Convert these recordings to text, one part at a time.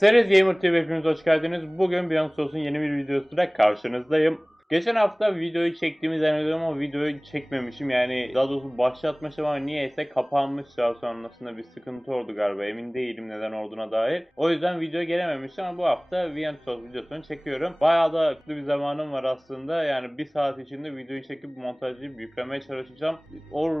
Series Gamer TV hepiniz hoş geldiniz. Bugün Beyond Souls'un yeni bir videosuyla karşınızdayım. Geçen hafta videoyu çektiğimi zannediyorum ama videoyu çekmemişim. Yani daha doğrusu başlatmışım ama niyeyse kapanmış daha sonrasında bir sıkıntı oldu galiba. Emin değilim neden olduğuna dair. O yüzden video gelememiştim ama bu hafta Beyond Souls videosunu çekiyorum. Bayağı da aklı bir zamanım var aslında. Yani bir saat içinde videoyu çekip montajlayıp yüklemeye çalışacağım. Olur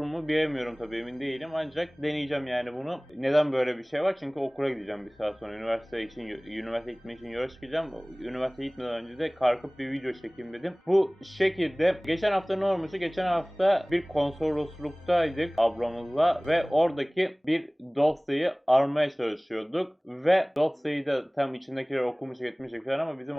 mu bilemiyorum tabii emin değilim ancak deneyeceğim yani bunu. Neden böyle bir şey var? Çünkü okula gideceğim bir saat sonra. Üniversite için, üniversite gitmek için yola çıkacağım. Üniversite gitmeden önce de kalkıp bir video çekeyim dedim. Bu şekilde geçen hafta ne olmuştu? Geçen hafta bir konsolosluktaydık ablamızla ve oradaki bir dosyayı aramaya çalışıyorduk ve dosyayı da tam içindekileri okumuş etmiştik falan ama bizim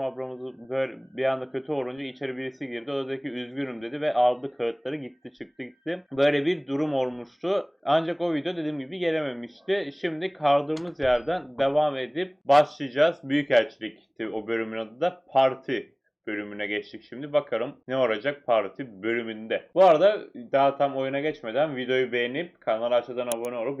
ablamız böyle bir anda kötü olunca içeri birisi girdi. O da dedi ki üzgünüm dedi ve aldı kağıtları gitti çıktı gitti. Böyle bir durum olmuştu. Ancak o video dediğim gibi gelememişti. Şimdi kaldığımız yerden devam edip başlayacağız. Büyükelçilikti o bölümün adı da Parti bölümüne geçtik şimdi. Bakalım ne olacak parti bölümünde. Bu arada daha tam oyuna geçmeden videoyu beğenip kanala aşağıdan abone olup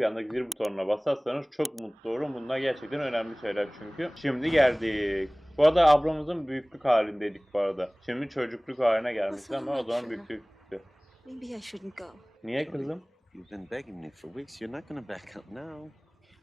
yandaki zil butonuna basarsanız çok mutlu olurum. Bunlar gerçekten önemli şeyler çünkü. Şimdi geldik. Bu arada ablamızın büyüklük halindeydik bu arada. Şimdi çocukluk haline gelmişti ama o zaman büyüklüktü. Maybe I shouldn't go. Niye kızım? You've been begging me for weeks. You're not gonna back up now.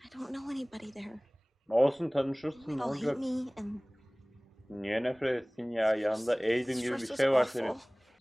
I don't know anybody there. Olsun tanışırsın They'll olacak? hate me and Niye nefret etsin ya? Yanında Aiden gibi bir şey var senin.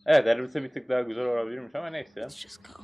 Evet elbise bir tık daha güzel olabilirmiş ama neyse. Let's just go.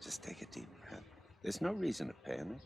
Just take a deep breath. There's no reason to panic.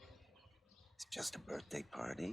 It's just a birthday party.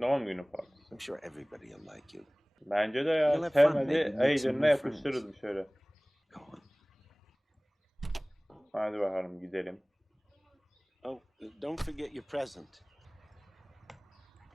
Doğum günü partisi. I'm sure everybody will like you. Bence de ya sevmedi new yapıştırırız şöyle. Hadi bakalım gidelim. Oh, don't forget your present.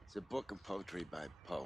It's a book of poetry by Poe.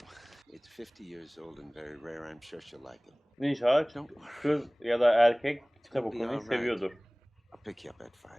It's 50 years old and very rare. I'm sure she'll like it. İnşallah Don't worry. kız ya da erkek kitap okumayı seviyordur. I'll pick you up at 5.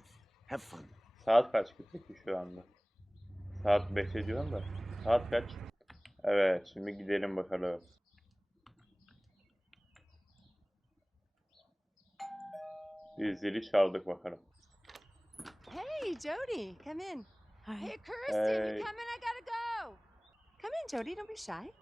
Have fun. Saat kaç ki peki şu anda? Saat 5 diyorum da. Saat kaç? Evet şimdi gidelim bakalım. Bir zili çaldık bakalım. Hey, Jody, come in. Hi. Hey, Kirsten, Hey. you come in? I gotta go. Come in, Jody. Don't be shy.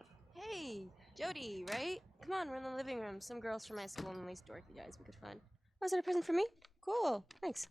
Hey, Jody, right? Come on, we're in the living room. Some girls from my school and these dorky guys we could find. Oh, Was it a present for me? Cool, thanks.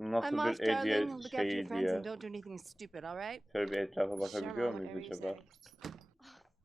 I'm off, bir darling. hediye Look after your şeyiydi friends ya? and don't do anything stupid, all right? Şöyle bir etrafa Sure, bakabiliyor Mom, muyuz whatever you acaba? say.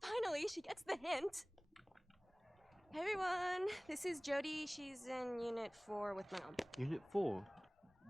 Finally, she gets the hint. Hey everyone, this is Jody. She's in Unit 4 with my mom. Unit 4?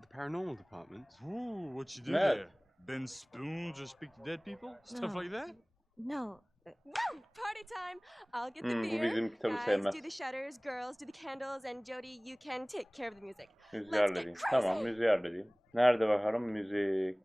The paranormal department? Ooh, what you do Yeah. there? Bend spoons or speak to dead people? Stuff No. like that? No. Party time! I'll get the Hmm, bu beer. bizim kitabı Guys sevmez. do the shutters, girls do the candles, and Jody, you can take care of the music. Müziği Let's get halledeyim. crazy. Tamam müziği halledeyim. Nerede bakalım müzik?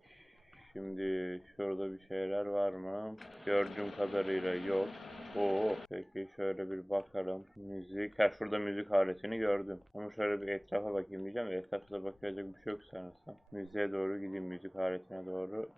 Şimdi şurada bir şeyler var mı? Gördüğüm kadarıyla yok. Oo, peki şöyle bir bakalım. Müzik. Ha şurada müzik aletini gördüm. Ama şöyle bir etrafa bakayım diyeceğim. de Etrafta bakacak bir şey yok sanırsam. Müziğe doğru gideyim müzik aletine doğru.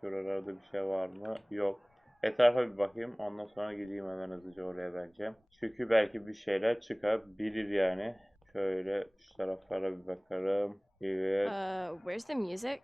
Şuralarda bir şey var mı? Yok. Etrafa bir bakayım. Ondan sonra gideyim hemen hızlıca oraya bence. Çünkü belki bir şeyler çıkabilir yani. Şöyle şu taraflara bir bakalım. Evet. Uh, where's the music?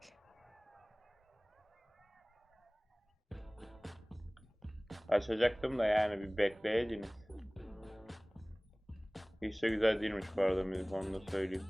Açacaktım da yani bir bekleyeydiniz. Hiç de güzel değilmiş bu arada müzik onu da söyleyeyim.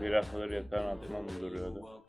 Bir haftadır yatağın altında mı duruyordu?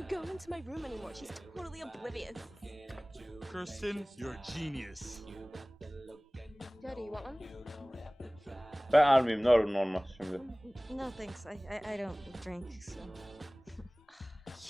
Doesn't go into my room anymore. She's totally oblivious. Kirsten, you're a genius. Jody, you want one? Ben almayayım ne olur ne olmaz şimdi. No thanks. I, I, I don't drink, so.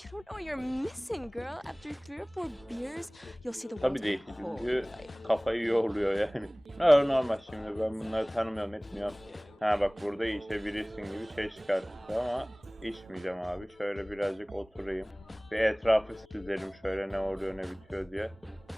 You don't know what you're missing, girl. After three or four beers, you'll see the Tabii world değil a whole. çünkü kafayı yoğurluyor yani. Ne olur ne olmaz şimdi ben bunları tanımıyorum etmiyorum. Ha bak burada içebilirsin gibi şey çıkarttı ama içmeyeceğim abi. Şöyle birazcık oturayım. Bir etrafı süzelim şöyle ne oluyor ne bitiyor diye.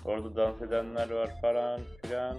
Orada dans edenler var falan filan.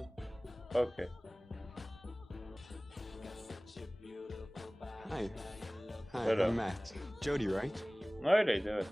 Okey. Hi. Hi, Hello. I'm Matt. Jody, right? Öyleydi evet.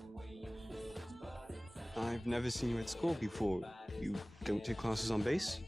I've never seen you at school before. You don't take classes on bass?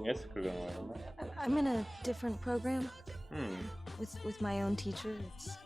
Niye sıkıldım orada? I- I'm in a different program Hmm. With with my own teacher. It's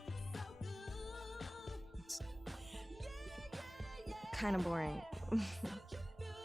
kind of boring.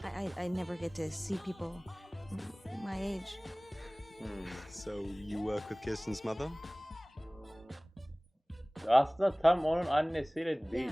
I, I I never get to see people my age. Hmm. So you work with Kirsten's mother? Aslında tam onun annesiyle değil.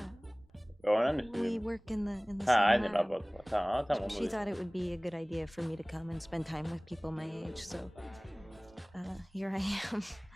Yeah, Onun annesi we work in the in the Ha same aynı lab. laboratuvar. Tamam tamam. She thought it would be a good idea for me to come and spend time with people my age, so uh, here I am.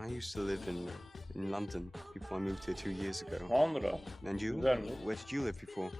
I used to live in in London before I moved here two years ago. Londra. And you? Güzel? Where did you live before?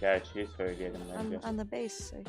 Gerçeği söyleyelim on, bence. on the base. I,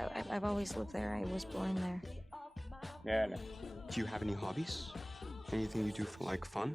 I, I've- I've always lived there. I was born there. Yani. Do you have any hobbies? Anything you do for like fun?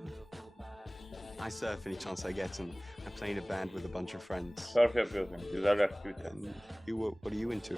I surf any chance I get, and I play in a band with a bunch of friends. Surf yapıyorsun. Güzel aktivite. And you, what, what are you into?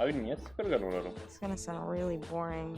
Abi niye sıkırgan olurum? It's gonna sound really boring.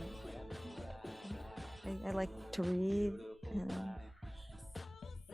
I, I like to read. And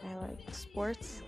I like sports.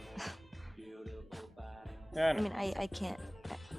yeah, I Yani. mean, I, I can't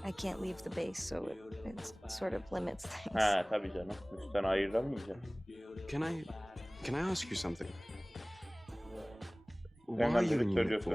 I, I can't leave the base, so it, it sort of limits things. Ha tabii canım. Üstten ayıramayacağım. Can I, can I ask you something? Why are you direkt in unit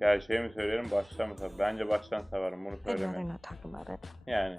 Gerçeği mi söyleyelim baştan mı severim? Bence baştan severim bunu I'd rather söylemeyin. not talk about it. Yani.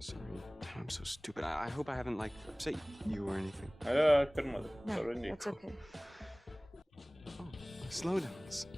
Sorry, I'm so stupid. I, I hope I haven't like upset you or anything. Öyle kırmadım. No, Sorun değil. it's okay. Slow dance.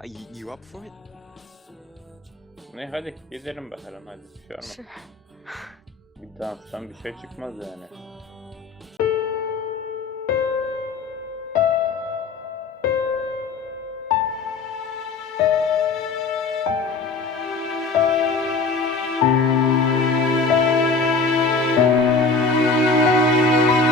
Are you, you up for it? Ne hadi gidelim bakalım hadi. Bir şey olmaz. Sure. Bir danstan bir şey çıkmaz yani.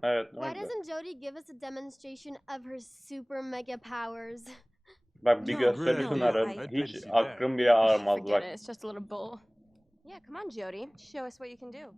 Guys, why doesn't Jody give us a demonstration of her super mega powers? Bak bir No, gösteri really, sunarım. Hiç aklım bile ağrımaz Forget bak. it. It's just a little bull. Yeah, come on, Jody. Show us what you can do.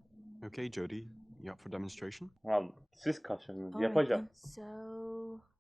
Okay, Jody, you up for demonstration? Al, siz kaçırdınız. Alright Yapacağım. So,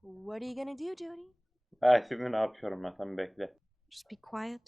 what are you gonna do, Jody? Ha şimdi ne yapıyorum ben sen bekle. Just be quiet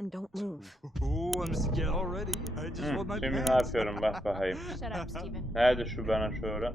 and don't move. Oh, I'm scared already. I just Hı, want my şimdi ne pants. yapıyorum bak bakayım. Shut up, Steven. Nerede şu bana şöyle.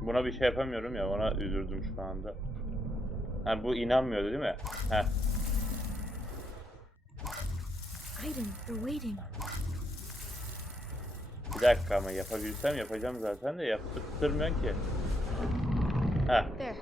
Buna bir şey yapamıyorum ya ona üzüldüm şu anda. Ha bu inanmıyordu değil mi? Waiting. Bir dakika ama yapabilsem yapacağım zaten de yaptırtmıyorsun ki. Ha. There.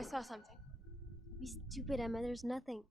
I saw something. Be stupid, Emma. There's nothing.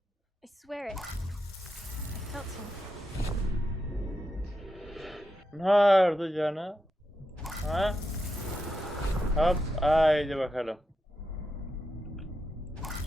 I swear it. I felt something. Nerede canı? Ha? Hop, haydi bakalım.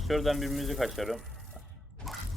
Şuradan bir müzik açarım.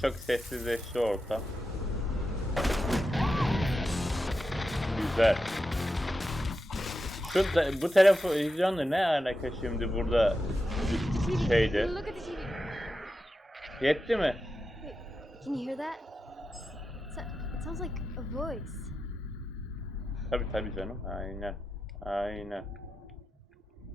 Çok sessizleşti ortam. Güzel. Şu bu televizyonla ne alaka şimdi burada şeydi? Yetti mi? Can you hear that? İt sounds like a voice. Tabi tabi canım. Aynen. Aynen.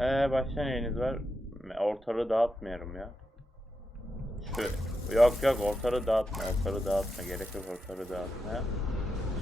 Ee başka neyiniz var? Ortalığı dağıtmayalım ya. Şu yok yok ortalığı dağıtma, ortalığı dağıtma. Gerek yok ortalığı dağıtmaya.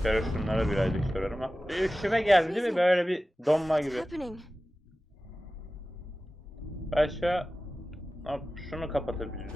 Şöyle şunlara birazcık sorarım. Bir üşüme geldi değil mi? Böyle bir donma gibi. Başka hop, şunu kapatabiliriz.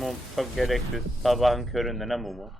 Mum çok gereksiz. Sabahın köründe ne mumu?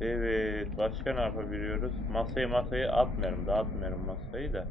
Evet. Başka ne yapabiliyoruz? Masayı masayı atmıyorum. Dağıtmıyorum masayı da.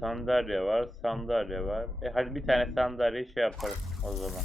Sandalye var. Sandalye var. E hadi bir tane sandalyeyi şey yaparız o zaman.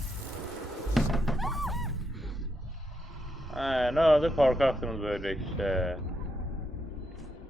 Ha, ne oldu korkaksınız böyle işte.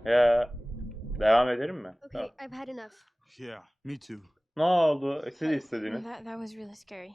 Ya devam edelim mi? Okay, Tamam. I've had enough. Yeah, me too. Ne oldu? Siz istediniz. That, that was really scary.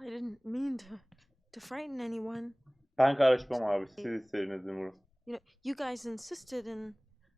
I didn't mean to to frighten anyone. Ben karışmam abi. Siz istediniz Zumru. You know, you guys insisted and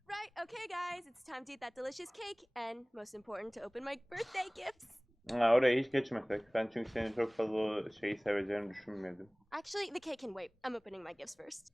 Right, okay, guys, it's time to eat that delicious cake, and most important, to open my birthday gifts. Ha, oraya hiç geçmesek. Ben çünkü senin çok fazla o şeyi seveceğini düşünmedim. Actually, the cake can wait. I'm opening my gifts first.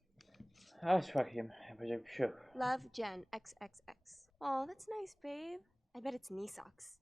Aç bakayım. Yapacak bir şey yok. Love, Jen, XXX. Oh, that's nice, babe. I bet it's knee socks.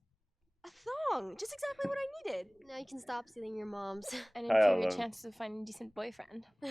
A thong! Just exactly what I needed. Now you can stop stealing your mom's. And Hi, improve your chances of finding a decent boyfriend.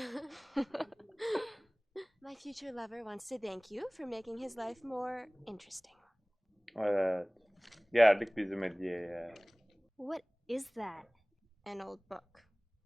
my future lover wants to thank you for making his life more interesting. Evet. Geldik bizim hediyeye. what is that? An old book.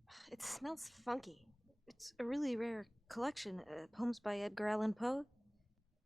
It smells funky. it's a really rare collection. Uh, poems by Edgar Allan Poe.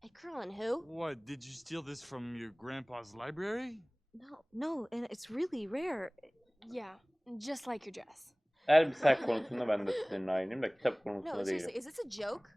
Edgar Allan who? What, did you steal this from your grandpa's library? No, no, and it's really rare. Eh, yeah, just like your dress. Elbise konusunda ben de sizinle aynıyım da kitap konusunda No, değilim. seriously, is this a joke?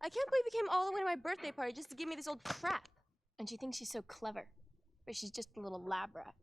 I can't believe you came all the way to my birthday party just to give me this old crap. And she thinks she's so clever. But she's just a little lab rat.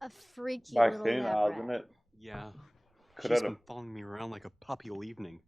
A freaky Bak little senin lab ağzını rat. Yeah. She's kırarım. been following me around like a puppy all evening.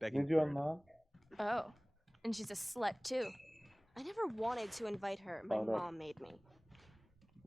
Begging Ne for diyorsun it. lan? Oh, and she's a slut too. I never wanted to invite her. My Pardon. mom made me.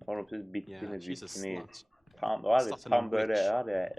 Oğlum siz Yeah, bittiniz a bittiniz. Tam var ya tam böyle witch. var ya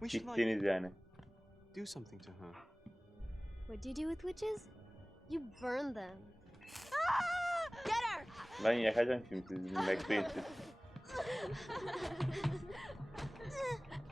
We should like bittiniz yani. do something to her. What do you do with witches? You burn them. Ah! Get her! Ben yakacağım şimdi sizi bekleyin siz.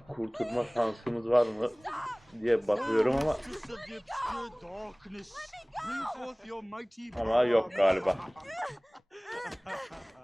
Kurtulma şansımız var mı diye bakıyorum ama ama yok galiba.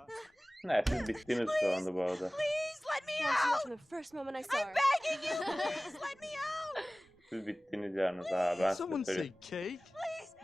Ne siz bittiniz şu anda bu arada. Please let me out! From the first moment I saw her. I'm begging you! Please let me out! Siz bittiniz yalnız ha ben Someone size say söyleyeyim. cake?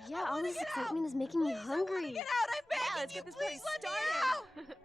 Yeah, all this excitement is making me hungry. Get out! I'm begging Yeah, let's you! get this Please party let me started. out!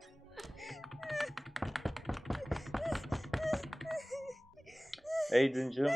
Aiden'cığım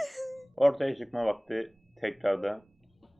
ortaya çıkma vakti tekrardan.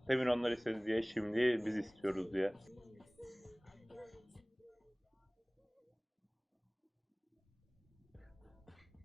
Demin onlar istedi diye şimdi biz istiyoruz diye.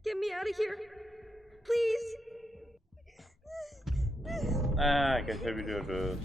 Get me out of here, please. Ha geçebiliyoruz.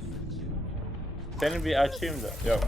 Seni bir açayım da. Yok.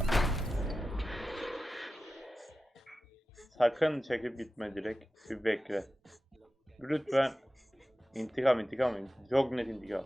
Sakın çekip gitme direkt. Bir bekle. Lütfen. İntikam intikam. Çok net intikam.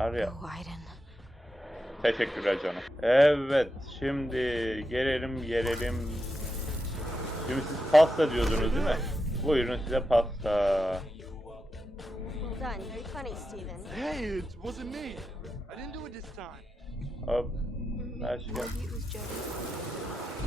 Var ya. Oh. Teşekkürler canım. Evet. Şimdi gelelim gelelim. Şimdi siz pasta diyordunuz değil mi? Buyurun size pasta. Well done. Very funny, Steven. Hey, it wasn't me. I didn't do it this time. Hop. Ver şu- Maybe it was Jody.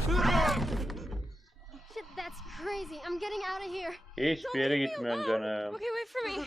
Shit, that's crazy. I'm getting out of here. Hiçbir yere gitmiyorsun canım. Okay, wait for me.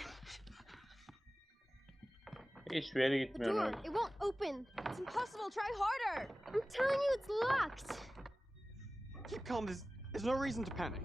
Hiçbir yere The door, gitmiyorsun. it won't open. It's impossible. Try harder. I'm telling you, it's locked. Keep calm. There's, there's no reason to panic.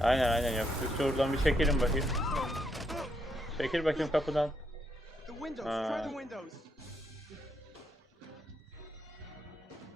Aynen aynen yap. Siz şuradan bir çekilin bakayım. Çekil bakayım kapıdan. Windows.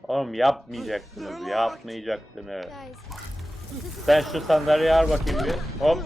Oğlum this is Sen şu sandalyeyi al bakayım bir. Hop,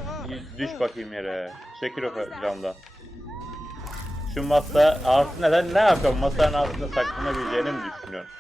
düş bakayım yere. Çekil o camdan. Şu masa altı neden ne yapıyorsun? Masanın altında saklanabileceğini mi düşünüyorsun?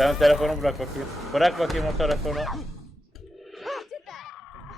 Sen telefonu bırak bakayım. Bırak bakayım o telefonu.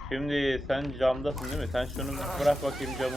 Şimdi sen camdasın değil mi? Sen şunu bırak bakayım camı.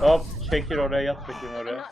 Hop, çekil oraya yat bakayım oraya.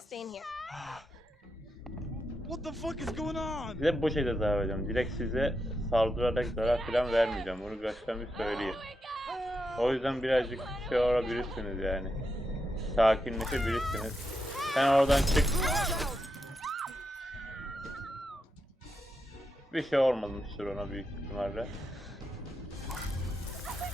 What the fuck is going on? Size bu şekilde zarar vereceğim. Direkt size saldırarak zarar falan vermeyeceğim. Bunu baştan bir söyleyeyim. O yüzden birazcık şey olabilirsiniz yani. Sakinleşebilirsiniz. Sen oradan çık. Bir şey olmamıştır ona büyük ihtimalle.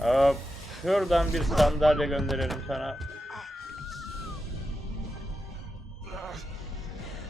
Hop. Şuradan bir sandalye gönderelim sana.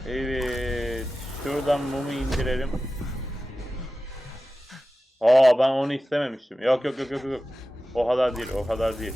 Evet. Şuradan mumu indirelim. Aa ben onu istememiştim. Yok yok yok yok yok. O kadar değil, o kadar değil.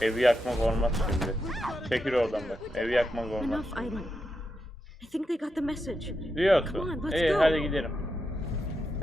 Evi yakmak olmaz şimdi. Çekil oradan bak. Evi yakmak olmaz. Enough, Aiden. I think they got the message. Come on, Diyorsun. let's İyi go. hadi gidelim.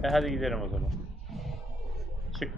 E hadi gidelim o zaman. Çık.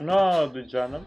Ne oldu canım?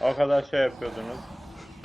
O kadar şey yapıyordunuz.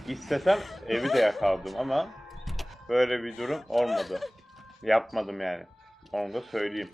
İstesem evi de yakardım ama böyle bir durum olmadı. Yapmadım yani. Onu da söyleyeyim.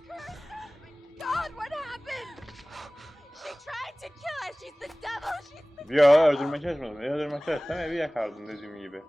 She's the devil. She's the Yo öldürmeye çalışmadım. Öldürmeye çalışsam evi yakardım dediğim gibi.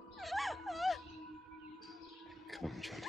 Come on, Jody.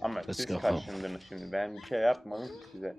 Ama Let's siz go home. kaşındınız şimdi. Ben bir şey yapmadım ki size.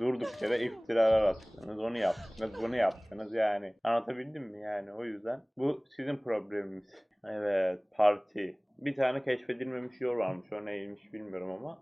Durduk yere iftiralar attınız. Onu yaptınız, bunu yaptınız yani. Anlatabildim mi yani? O yüzden bu sizin probleminiz. Evet, parti. Bir tane keşfedilmemiş yol varmış. O neymiş bilmiyorum ama.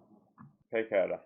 Pekala.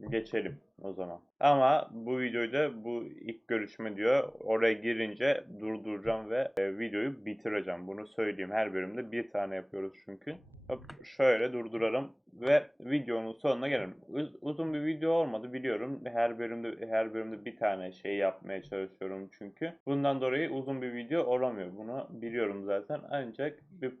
Geçelim o zaman. Ama bu videoyu da bu ilk görüşme diyor. Oraya girince durduracağım ve e, videoyu bitireceğim. Bunu söyleyeyim. Her bölümde bir tane yapıyoruz çünkü. Hop şöyle durduralım ve videonun sonuna gelelim. Uz- uzun bir video olmadı biliyorum. Her bölümde her bölümde bir tane şey yapmaya çalışıyorum çünkü. Bundan dolayı uzun bir video olamıyor. Bunu biliyorum zaten. Ancak bir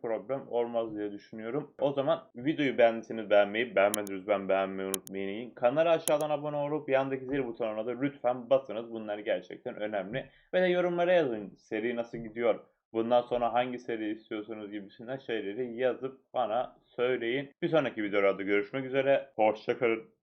problem olmaz diye düşünüyorum. O zaman videoyu beğendiyseniz beğenmeyi, beğenmediyseniz ben beğenmeyi unutmayın. Kanala aşağıdan abone olup yandaki zil butonuna da lütfen basınız. Bunlar gerçekten önemli. Ve de yorumlara yazın. Seri nasıl gidiyor? Bundan sonra hangi seri istiyorsunuz gibisinden şeyleri yazıp bana söyleyin. Bir sonraki videolarda görüşmek üzere. Hoşçakalın.